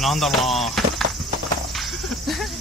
なんだろうな。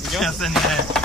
いきませんね。